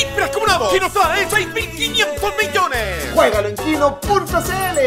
hiperacumulado que nos da 6.500 millones. Juégalo en Kino.cl